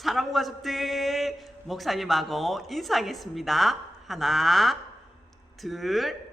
사람 가족들 목사님하고 인사하겠습니다. 하나, 둘,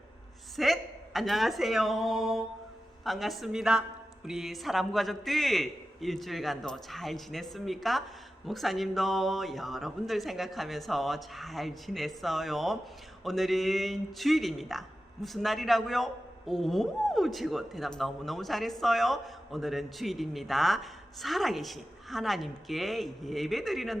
셋. 안녕하세요. 반갑습니다. 우리 사람 가족들 일주일간도 잘 지냈습니까? 목사님도 여러분들 생각하면서 잘 지냈어요. 오늘은 주일입니다. 무슨 날이라고요? 오, 최고 대답 너무너무 잘했어요. 오늘은 주일입니다. 살아계신 하나님께 예배드리는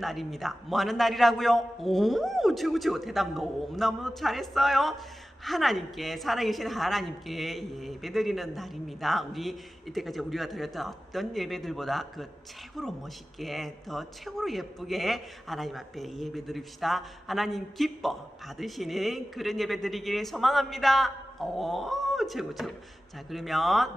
날입니다. 뭐 하는 날이라고요? 오, 최고 최고 대답 너무너무 잘했어요. 하나님께 살아계신 하나님께 예배드리는 날입니다. 우리 이때까지 우리가 드렸던 어떤 예배들보다 그 최고로 멋있게 더 최고로 예쁘게 하나님 앞에 예배드립시다. 하나님 기뻐 받으시는 그런 예배드리기를 소망합니다. 오, 최고 최고. 자 그러면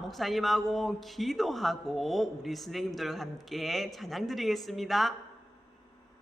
목사님하고 기도하고 우리 선생님들과 함께 찬양 드리겠습니다.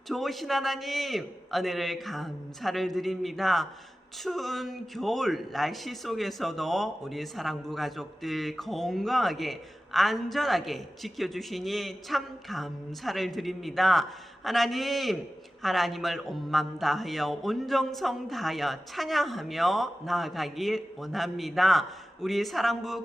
좋으신 하나님 은혜를 감사를 드립니다. 추운 겨울 날씨 속에서도 우리 사랑부 가족들 건강하게 안전하게 지켜주시니 참 감사를 드립니다. 하나님, 하나님을 온 맘 다하여 온정성 다하여 찬양하며 나아가길 원합니다. 우리 사랑부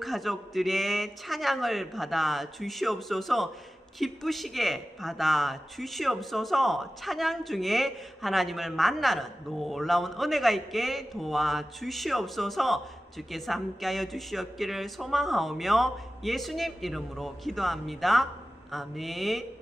가족들의 찬양을 받아 주시옵소서. 기쁘시게 받아 주시옵소서 찬양 중에 하나님을 만나는 놀라운 은혜가 있게 도와 주시옵소서 주께서 함께하여 주시옵기를 소망하오며 예수님 이름으로 기도합니다. 아멘.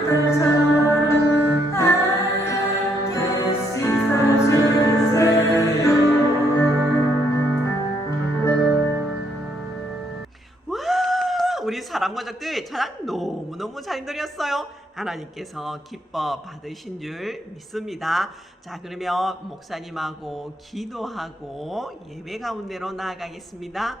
너무너무 잘 드렸어요. 하나님께서 기뻐 받으신 줄 믿습니다. 자, 그러면 목사님하고 기도하고 예배 가운데로 나아가겠습니다.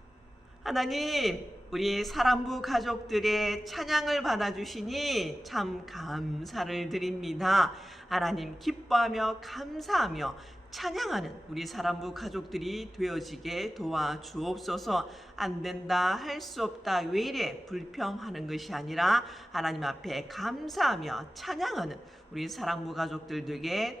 하나님, 우리 사랑부 가족들의 찬양을 받아주시니 참 감사를 드립니다. 하나님 기뻐하며 감사하며 찬양하는 우리 사랑부 가족들이 되어지게 도와주옵소서 안 된다 할 수 없다 왜 이래 불평하는 것이 아니라 하나님 앞에 감사하며 찬양하는 우리 사랑부 가족들 되게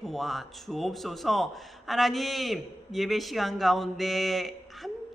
도와주옵소서. 하나님 예배 시간 가운데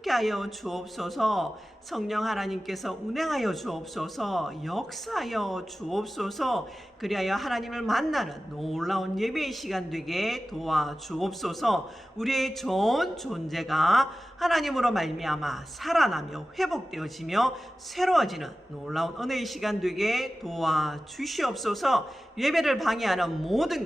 함께하여 주옵소서. 성령 하나님께서 운행하여 주옵소서. 역사하여 주옵소서. 그리하여 하나님을 만나는 놀라운 예배의 시간 되게 도와주옵소서. 우리의 전 존재가 하나님으로 말미암아 살아나며 회복되어지며 새로워지는 놀라운 은혜의 시간 되게 도와주시옵소서. 예배를 방해하는 모든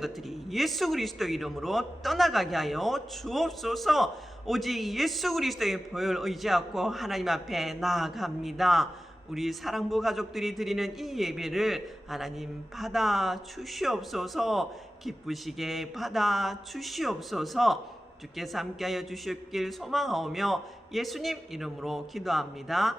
것들이 예수 그리스도 이름으로 떠나가게 하여 주옵소서 오직 예수 그리스도의 보혈 의지하고 하나님 앞에 나아갑니다. 우리 사랑부 가족들이 드리는 이 예배를 하나님 받아 주시옵소서 기쁘시게 받아 주시옵소서 주께서 함께하여 주셨길 소망하오며 예수님 이름으로 기도합니다.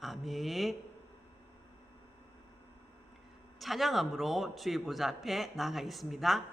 아멘. 찬양함으로 주의 보좌 앞에 나가겠습니다.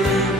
You.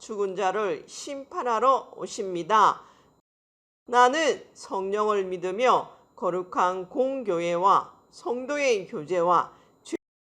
죽은 자를 심판하러 오십니다. 나는 성령을 믿으며 거룩한 공교회와 성도의 교제와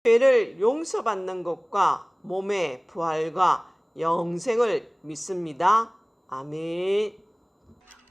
죄를 용서받는 것과 몸의 부활과 영생을 믿습니다. 아멘.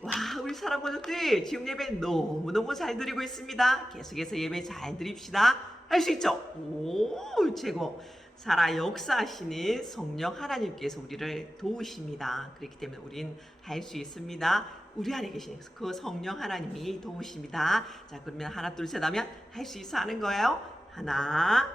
와, 우리 사랑 가족들 지금 예배 너무너무 잘 드리고 있습니다. 계속해서 예배 잘 드립시다. 할 수 있죠? 오, 최고. 살아 역사하시는 성령 하나님께서 우리를 도우십니다. 그렇기 때문에 우린 할 수 있습니다. 우리 안에 계신 그 성령 하나님이 도우십니다. 자, 그러면 하나, 둘, 셋 하면 할 수 있어 하는 거예요. 하나,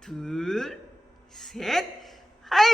둘, 셋.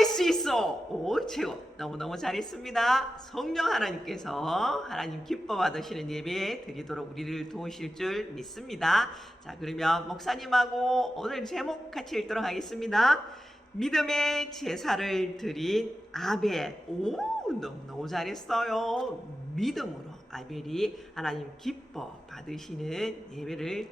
할 수 있어. 오, 최고. 너무너무 잘했습니다. 성령 하나님께서 하나님 기뻐 받으시는 예배 드리도록 우리를 도우실 줄 믿습니다. 자, 그러면 목사님하고 오늘 제목 같이 읽도록 하겠습니다. 믿음의 제사를 드린 아벨. 오, 너무너무 잘했어요. 믿음으로 아벨이 하나님 기뻐 받으시는 예배를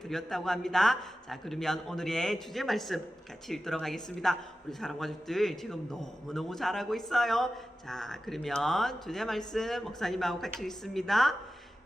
드렸다고 합니다. 자, 그러면 오늘의 주제 말씀 같이 읽도록 하겠습니다. 우리 사랑 가족들 지금 너무너무 잘하고 있어요. 자, 그러면 주제 말씀 목사님하고 같이 읽습니다.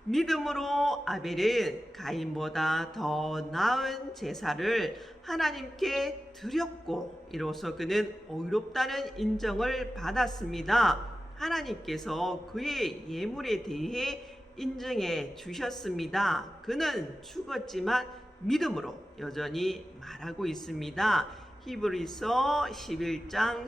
믿음으로 아벨은 가인보다 더 나은 제사를 하나님께 드렸고 이로써 그는 의롭다는 인정을 받았습니다. 하나님께서 그의 예물에 대해 인정해 주셨습니다. 그는 죽었지만 믿음으로 여전히 말하고 있습니다. 히브리서 11장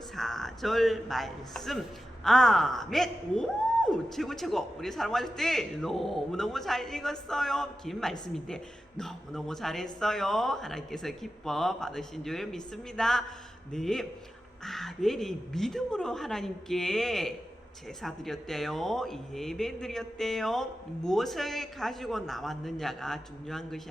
4절 말씀. 아멘. 오, 최고 최고. 우리 사랑하실 때 너무너무 잘 읽었어요. 긴 말씀인데 너무너무 잘했어요. 하나님께서 기뻐 받으신 줄 믿습니다. 네. 아벨이 믿음으로 하나님께 제사 드렸대요. 예배 드렸대요. 무엇을 가지고 나왔느냐가 중요한 것이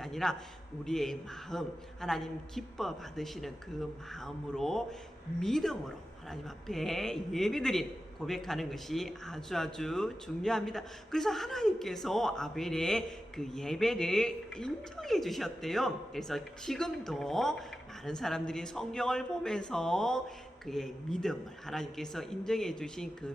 아니라 우리의 마음, 하나님 기뻐 받으시는 그 마음으로 믿음으로 하나님 앞에 예배 드린 고백하는 것이 아주 아주 중요합니다. 그래서 하나님께서 아벨의 그 예배를 인정해 주셨대요. 그래서 지금도 많은 사람들이 성경을 보면서 그의 믿음을 하나님께서 인정해 주신 그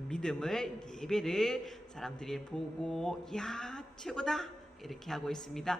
믿음을 예배를 사람들이 보고 야 최고다 이렇게 하고 있습니다.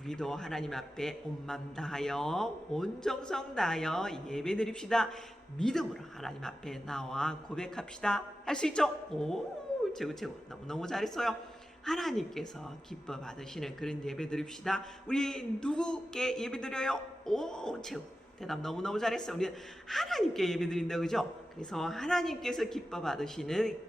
우리도 하나님 앞에 온 맘 다하여 온 정성 다하여 예배 드립시다. 믿음으로 하나님 앞에 나와 고백합시다. 할 수 있죠? 오 최고 최고 너무 너무 잘했어요. 하나님께서 기뻐 받으시는 그런 예배 드립시다. 우리 누구께 예배 드려요? 오 최고 대답 너무너무 잘했어. 우리 하나님께 예배 드린다 그죠? 그래서 하나님께서 기뻐 받으시는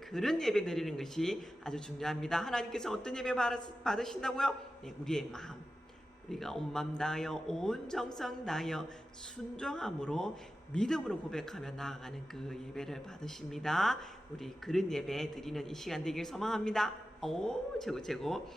그런 예배 드리는 것이 아주 중요합니다. 하나님께서 어떤 예배 받으- 받으신다고요? 네, 우리의 마음. 우리가 온 마음 다하여 온 정성 다하여 순종함으로 믿음으로 고백하며 나아가는 그 예배를 받으십니다. 우리 그런 예배 드리는 이 시간 되길 소망합니다. 오 최고 최고.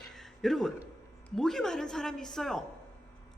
여러분 목이 마른 사람이 있어요.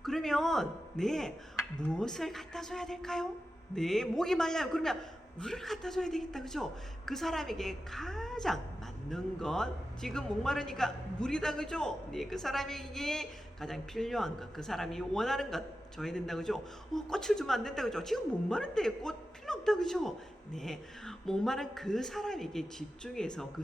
그러면 네 무엇을 갖다 줘야 될까요? 네 목이 말라요. 그러면 물을 갖다 줘야 되겠다 그죠? 그 사람에게 가장 맞는 것 지금 목마르니까 물이다 그죠? 네 그 사람에게 가장 필요한 것 그 사람이 원하는 것 줘야 된다 그죠? 어 꽃을 주면 안 된다 그죠? 지금 목마른데 꽃 필요 없다 그죠? 네 목마른 그 사람에게 집중해서 그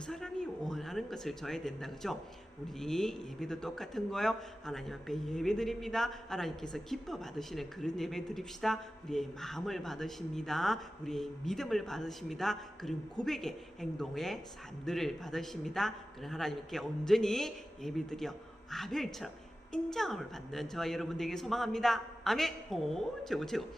사람이 원하는 것을 줘야 된다 그죠? 우리 예배도 똑같은 거요. 하나님 앞에 예배 드립니다. 하나님께서 기뻐 받으시는 그런 예배 드립시다. 우리의 마음을 받으십니다. 우리의 믿음을 받으십니다. 그런 고백의 행동의 삶들을 받으십니다. 그런 하나님께 온전히 예배 드려 아벨처럼 인정함을 받는 저와 여러분 되길 소망합니다. 아멘. 오, 최고 최고.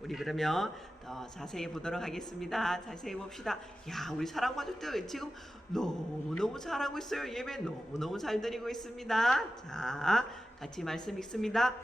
우리 그러면 더 자세히 보도록 하겠습니다. 자세히 봅시다. 야, 우리 사랑 가족들 지금 너무 너무 잘하고 있어요. 예배 너무 너무 잘 드리고 있습니다. 자, 같이 말씀 읽습니다.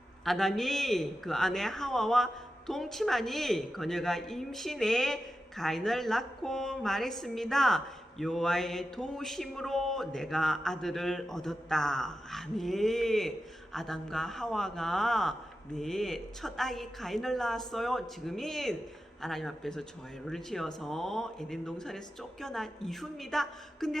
아담이 그 아내 하와와 동침하니 그녀가 임신해 가인을 낳고 말했습니다. 여호와의 도우심으로 내가 아들을 얻었다. 아멘. 아담과 하와가 네, 첫 아이 가인을 낳았어요. 지금은 하나님 앞에서 죄를 지어서 에덴 동산에서 쫓겨난 이후입니다. 근데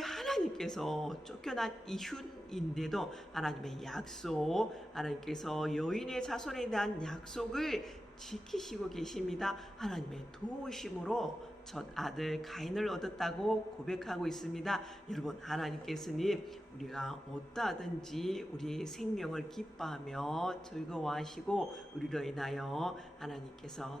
하나님께서 쫓겨난 이후인데도 하나님의 약속, 하나님께서 여인의 자손에 대한 약속을 지키시고 계십니다. 하나님의 도우심으로 첫 아들 가인을 얻었다고 고백하고 있습니다. 여러분 하나님께서는 우리가 어떠하든지 우리 생명을 기뻐하며 즐거워하시고 우리로 인하여 하나님께서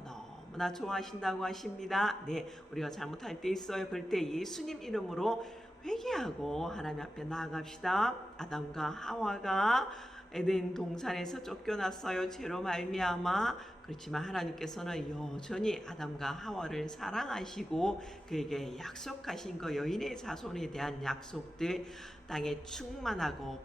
너무나 좋아하신다고 하십니다. 네, 우리가 잘못할 때 있어요. 그럴 때 예수님 이름으로 회개하고 하나님 앞에 나아갑시다. 아담과 하와가 에덴 동산에서 쫓겨났어요. 죄로 말미암아 그렇지만 하나님께서는 여전히 아담과 하와를 사랑하시고 그에게 약속하신 그 여인의 자손에 대한 약속들 땅에 충만하고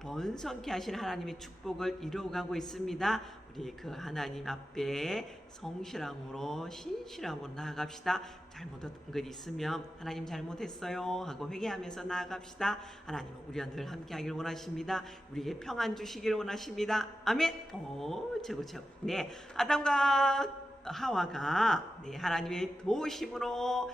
번성케 하신 하나님의 축복을 이루어가고 있습니다. 우리 그 하나님 앞에 성실함으로 신실함으로 나아갑시다. 잘못한 것 있으면 하나님 잘못했어요 하고 회개하면서 나아갑시다. 하나님은 우리와 늘 함께하기를 원하십니다. 우리에게 평안 주시기를 원하십니다. 아멘. 오 최고 최고. 네 아담과 하와가 네, 하나님의 도우심으로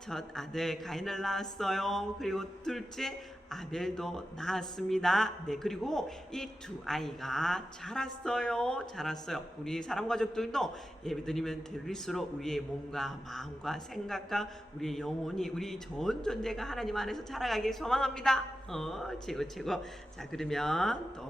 첫 아들 가인을 낳았어요. 그리고 둘째 아벨도 낳았습니다. 네, 그리고 이 두 아이가 자랐어요. 자랐어요. 우리 사람 가족들도 예배 드리면 드릴수록 우리의 몸과 마음과 생각과 우리의 영혼이 우리 전 존재가 하나님 안에서 자라가길 소망합니다. 어, 최고 최고. 자, 그러면 또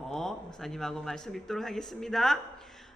목사님하고 말씀 읽도록 하겠습니다.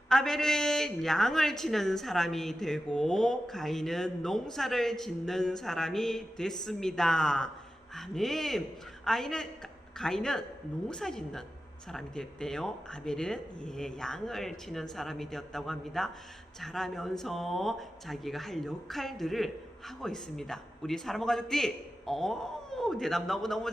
아벨은 양을 치는 사람이 되고 가인은 농사를 짓는 사람이 됐습니다. 아멘. 아이는 가인은 농사 짓는 사람이 됐대요. 아벨은 예, 양을 치는 사람이 되었다고 합니다. 자라면서 자기가 할 역할들을 하고 있습니다. 우리 사람 가족들이 어 대답 너무 너무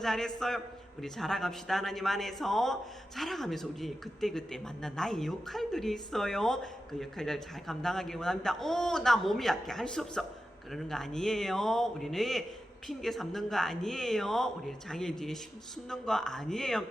잘했어요. 우리 자라갑시다 하나님 안에서 자라가면서 우리 그때 그때 만난 나의 역할들이 있어요. 그 역할들 잘 감당하길 원합니다. 어 나 몸이 약해 할 수 없어 그러는 거 아니에요. 우리는 핑계 삼는 거 아니에요. 우리 장애 뒤에 숨- 숨는 거 아니에요.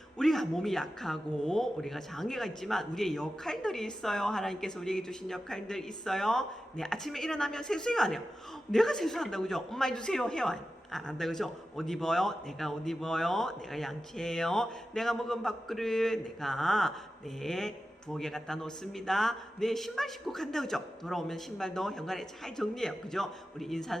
우리가 몸이 약하고 우리가 장애가 있지만 우리의 역할들이 있어요. 하나님께서 우리에게 주신 역할들 있어요. 네, 아침에 일어나면 세수해요, 안 해요? 내가 세수한다고 그죠? 엄마 해주세요, 해요. 안안 한다 그죠? 옷 입어요. 내가 옷 입어요. 내가 양치해요. 내가 먹은 밥그릇 내가 네 부엌에 갖다 놓습니다. 네 신발 신고 간다 그죠? 돌아오면 신발도 현관에 잘 정리해요. 그죠? 우리 인사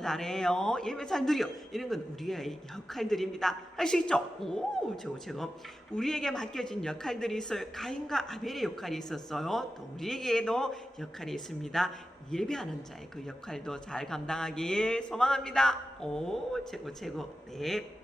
잘해요. 예배 잘 드려. 이런 건 우리의 역할들입니다. 할 수 있죠? 오 최고 최고. 우리에게 맡겨진 역할들이 있어요. 가인과 아벨의 역할이 있었어요. 또 우리에게도 역할이 있습니다. 예배하는 자의 그 역할도 잘 감당하길 소망합니다. 오 최고 최고. 네.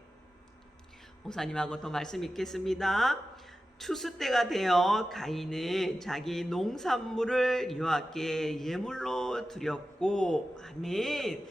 목사님하고 또 말씀 읽겠습니다. 추수 때가 되어 가인은 자기 농산물을 여호와께 예물로 드렸고 아멘.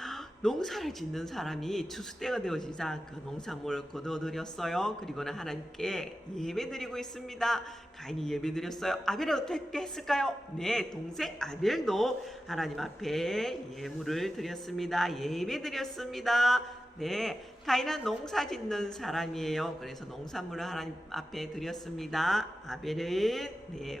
농사를 짓는 사람이 추수 때가 되어지자 그 농산물을 거둬들였어요. 그리고는 하나님께 예배드리고 있습니다. 가인이 예배드렸어요. 아벨은 어떻게 했을까요? 네, 동생 아벨도 하나님 앞에 예물을 드렸습니다. 예배드렸습니다. 네, 가인은 농사 짓는 사람이에요. 그래서 농산물을 하나님 앞에 드렸습니다. 아벨은 네,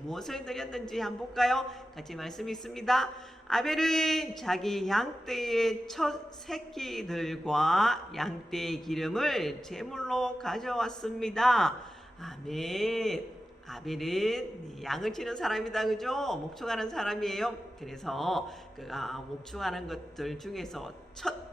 무엇을 드렸는지 한번 볼까요? 같이 말씀 있습니다. 아벨은 자기 양떼의 첫 새끼들과 양떼의 기름을 제물로 가져왔습니다. 아멘. 아벨은 네, 양을 치는 사람이다 그죠? 목축하는 사람이에요. 그래서 그가 목축하는 것들 중에서 첫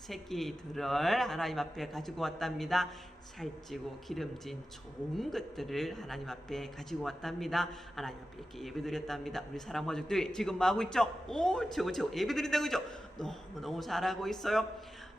새끼들을 하나님 앞에 가지고 왔답니다. 살찌고 기름진 좋은 것들을 하나님 앞에 가지고 왔답니다. 하나님 앞에 이렇게 예배 드렸답니다. 우리 사람 가족들 지금 뭐 하고 있죠? 오 최고 최고 예배 드린다 그죠? 너무 너무 잘하고 있어요.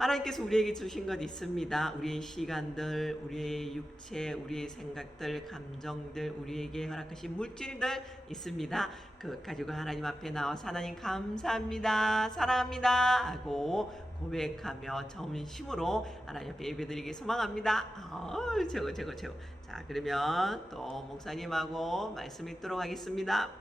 하나님께서 우리에게 주신 것 있습니다. 우리의 시간들, 우리의 육체, 우리의 생각들, 감정들, 우리에게 허락하신 물질들 있습니다. 그 가지고 하나님 앞에 나와서 하나님 감사합니다, 사랑합니다 하고 고백하며 점심으로 하나님 앞에 예배드리기 소망합니다. 아, 최고 최고 최고. 자 그러면 또 목사님하고 말씀 읽도록 하겠습니다.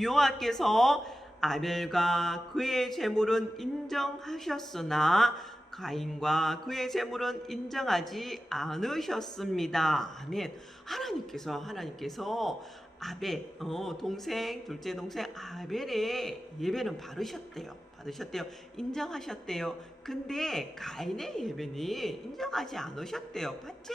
여호와께서 아벨과 그의 재물은 인정하셨으나 가인과 그의 재물은 인정하지 않으셨습니다. 아멘. 하나님께서 하나님께서 아벨 어, 동생 둘째 동생 아벨의 예배는 받으셨대요. 받으셨대요. 인정하셨대요. 근데 가인의 예배는 인정하지 않으셨대요. 받지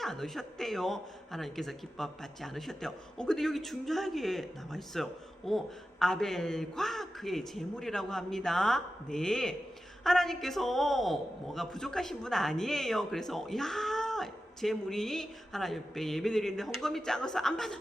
않으셨대요. 하나님께서 기뻐 받지 않으셨대요. 어 근데 여기 중요하게 나와 있어요. 어 아벨과 그의 재물이라고 합니다. 네. 하나님께서 뭐가 부족하신 분 아니에요. 그래서 야 재물이 하나님 앞에 예배 드리는데 헌금이 작아서 안 받아.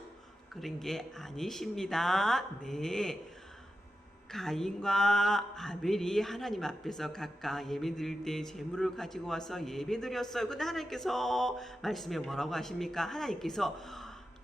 그런 게 아니십니다. 네. 가인과 아벨이 하나님 앞에서 각각 예배 드릴 때 재물을 가지고 와서 예배 드렸어요. 근데 하나님께서 말씀에 뭐라고 하십니까? 하나님께서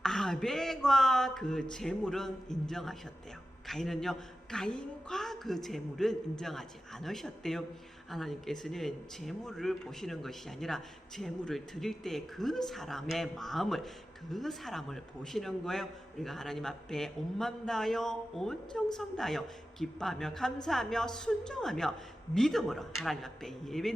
아벨과 그 재물은 인정하셨대요. 가인은요, 가인과 그 재물은 인정하지 않으셨대요. 하나님께서는 재물을 보시는 것이 아니라 재물을 드릴 때 그 사람의 마음을 그 사람을 보시는 거예요. 우리가 하나님 앞에 온 맘 다하여 온 정성 다하여 기뻐하며 감사하며 순종하며 믿음으로 하나님 앞에 예배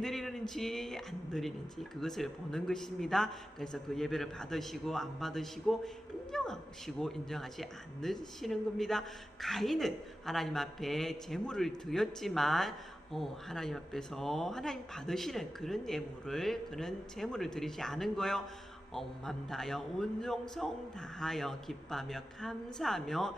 드리는지 안 드리는지 그것을 보는 것입니다. 그래서 그 예배를 받으시고 안 받으시고 인정하시고 인정하지 않으시는 겁니다. 가인은 하나님 앞에 제물을 드렸지만 어, 하나님 앞에서 하나님 받으시는 그런 예물을 그런 제물을 드리지 않은 거예요. 온맘 다하여 온정성 다하여 기뻐하며 감사하며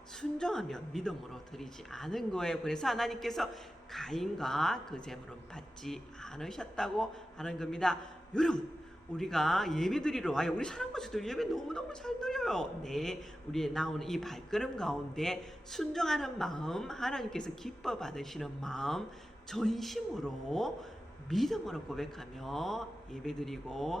순종하며 믿음으로 드리지 않은 거예요. 그래서 하나님께서 가인과 그 제물은 받지 않으셨다고 하는 겁니다. 여러분 우리가 예배 드리러 와요. 우리 사랑 가족들 예배 너무너무 잘 드려요. 네, 우리의 나오는 이 발걸음 가운데 순종하는 마음, 하나님께서 기뻐 받으시는 마음, 전심으로 믿음으로 고백하며 예배드리고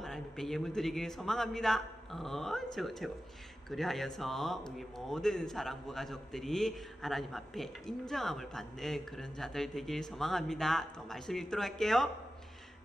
하나님 앞에 예물 드리길 소망합니다. 어, 최고 최고. 그리하여서 우리 모든 사랑부 가족들이 하나님 앞에 인정함을 받는 그런 자들 되길 소망합니다. 또 말씀 읽도록 할게요.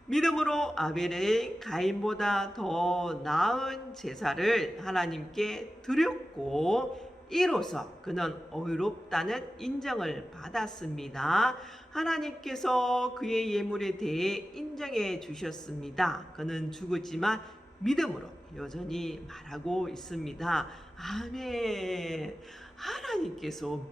믿음으로 아벨은 가인보다 더 나은 제사를 하나님께 드렸고 이로써 그는 의롭다는 인정을 받았습니다. 하나님께서 그의 예물에 대해 인정해 주셨습니다. 그는 죽었지만 믿음으로 여전히 말하고 있습니다. 아멘. 하나님께서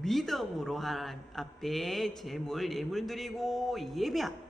믿음으로 하나님 앞에 제물 예물 드리고 예배한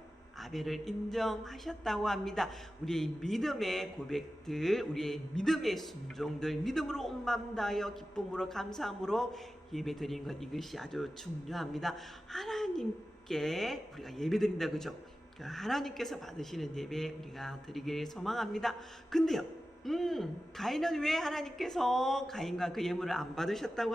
아벨을 인정하셨다고 합니다. 우리의 믿음의 고백들, 우리의 믿음의 순종들, 믿음으로 온 마음 다하여 기쁨으로 감사함으로 예배드리는 것 이것이 아주 중요합니다. 하나님께 우리가 예배 드린다 그죠? 그 하나님께서 받으시는 예배 우리가 드리길 소망합니다. 근데요, 음, 가인은 왜 하나님께서 가인과 그 예물을 안 받으셨다고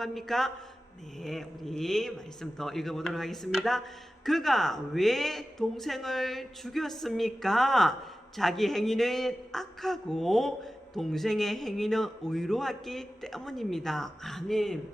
합니까? 네, 우리 말씀 더 읽어보도록 하겠습니다. 그가 왜 동생을 죽였습니까? 자기 행위는 악하고 동생의 행위는 의로웠기 때문입니다. 아멘.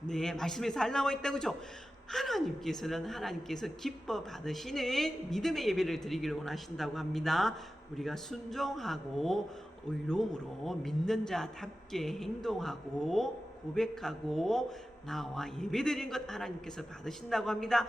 네, 말씀에 잘 나와 있다 그죠? 하나님께서는 하나님께서 기뻐 받으시는 믿음의 예배를 드리기를 원하신다고 합니다. 우리가 순종하고 의로움으로 믿는 자답게 행동하고 고백하고 나와 예배드리는 것 하나님께서 받으신다고 합니다.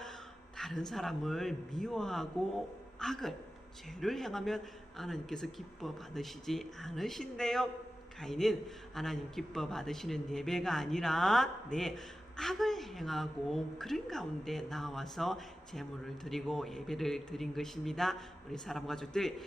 다른 사람을 미워하고 악을 죄를 행하면 하나님께서 기뻐 받으시지 않으신대요. 가인은 하나님 기뻐 받으시는 예배가 아니라 네 악을 행하고 그런 가운데 나와서 제물을 드리고 예배를 드린 것입니다. 우리 사람 가족들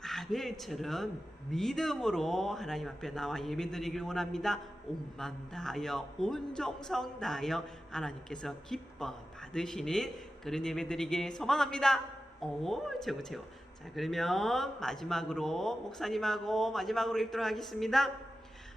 아벨처럼 믿음으로 하나님 앞에 나와 예배 드리길 원합니다. 온 마음 다하여 온 정성 다하여 하나님께서 기뻐 받으시는 그런 예배 드리길 소망합니다. 오 최고 최고. 자 그러면 마지막으로 목사님하고 마지막으로 읽도록 하겠습니다.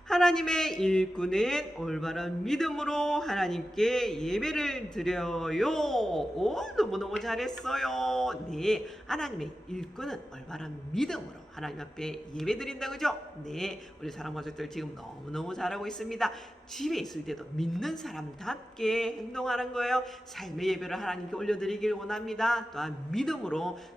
하나님의 일꾼은 올바른 믿음으로 하나님께 예배를 드려요. 오, 너무너무 잘했어요. 네. 하나님의 일꾼은 올바른 믿음으로 하나님 앞에 예배 드린다. 그죠? 네. 우리 사랑 가족들 지금 너무너무 잘하고 있습니다. 집에 있을 때도 믿는 사람답게 행동하는 거예요. 삶의 예배를 하나님께 올려드리길 원합니다. 또한 믿음으로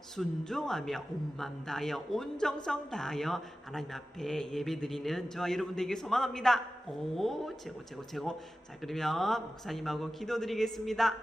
순종하며 온 마음 다하여 온 정성 다하여 하나님 앞에 예배 드리는 저와 여러분 되길 소망합니다. 오 최고 최고 최고. 자 그러면 목사님하고 기도드리겠습니다.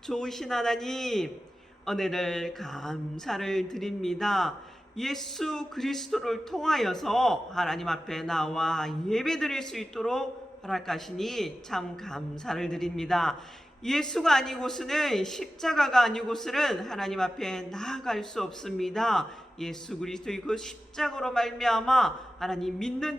좋으신 하나님 은혜를 감사를 드립니다. 예수 그리스도를 통하여서 하나님 앞에 나와 예배 드릴 수 있도록 허락하시니 참 감사를 드립니다. 예수가 아니고서는 십자가가 아니고서는 하나님 앞에 나아갈 수 없습니다. 예수 그리스도의 그 십자가로 말미암아 하나님 믿는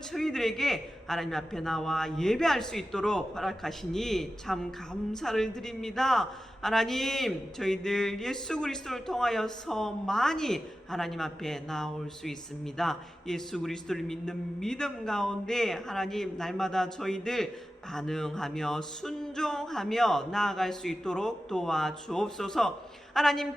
저희들에게 하나님 앞에 나와 예배할 수 있도록 허락하시니 참 감사를 드립니다. 하나님 저희들 예수 그리스도를 통하여서 많이 하나님 앞에 나올 수 있습니다. 예수 그리스도를 믿는 믿음 가운데 하나님 날마다 저희들 반응하며 순종하며 나아갈 수 있도록 도와주옵소서. 하나님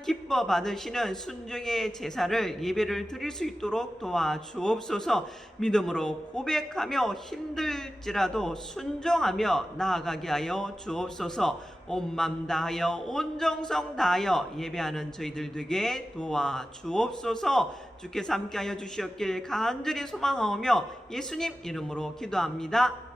기뻐 받으시는 순종의 제사를 예배를 드릴 수 있도록 도와주옵소서. 믿음으로 고백하며 힘들지라도 순종하며 나아가게 하여 주옵소서. 온 맘 다하여 온 정성 다하여 예배하는 저희들 되게 도와주옵소서. 주께서 함께 하여 주시옵길 간절히 소망하오며 예수님 이름으로 기도합니다.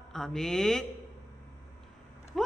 아멘. 와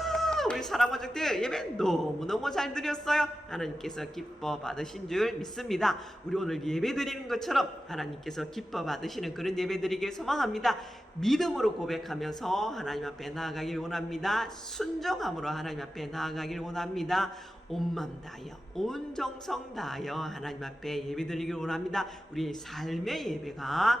우리 사랑 가족들 예배 너무너무 잘 드렸어요. 하나님께서 기뻐 받으신 줄 믿습니다. 우리 오늘 예배 드리는 것처럼 하나님께서 기뻐 받으시는 그런 예배 드리길 소망합니다. 믿음으로 고백하면서 하나님 앞에 나아가길 원합니다. 순종함으로 하나님 앞에 나아가길 원합니다. 온맘 다하여 온 정성 다하여 하나님 앞에 예배 드리길 원합니다. 우리 삶의 예배가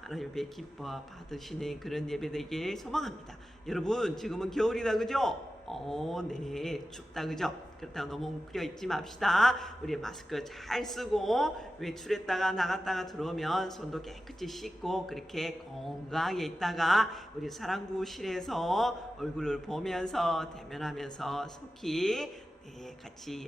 하나님 앞에 기뻐 받으시는 그런 예배 되길 소망합니다. 여러분 지금은 겨울이다 그죠? 어, 네 춥다 그죠? 그렇다고 너무 웅크려 있지 맙시다. 우리 마스크 잘 쓰고 외출했다가 나갔다가 들어오면 손도 깨끗이 씻고 그렇게 건강하게 있다가 우리 사랑부실에서 얼굴을 보면서 대면하면서 속히 네, 같이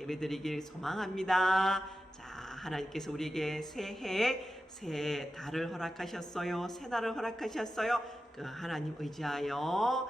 예배드리길 소망합니다. 자 하나님께서 우리에게 새해 새 달을 허락하셨어요. 새 달을 허락하셨어요. 그 하나님 의지하여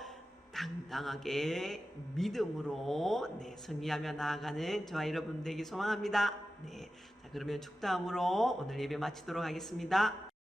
당당하게 믿음으로 네, 승리하며 나아가는 저와 여러분 되기 소망합니다. 네. 자, 그러면 축다음으로 오늘 예배 마치도록 하겠습니다.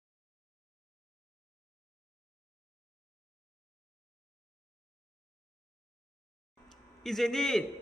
이제는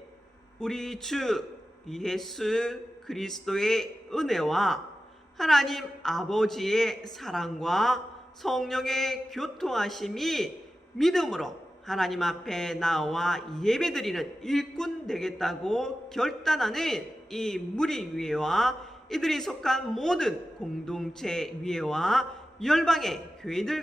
우리 주 예수 그리스도의 은혜와 하나님 아버지의 사랑과 성령의 교통하심이 믿음으로 하나님 앞에 나와 예배드리는 일꾼 되겠다고 결단하는 이 무리 위에와 이들이 속한 모든 공동체 위에와 열방의 교회들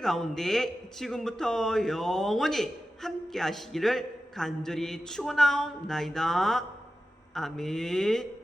가운데 지금부터 영원히 함께 하시기를 간절히 축원하옵나이다. 아멘.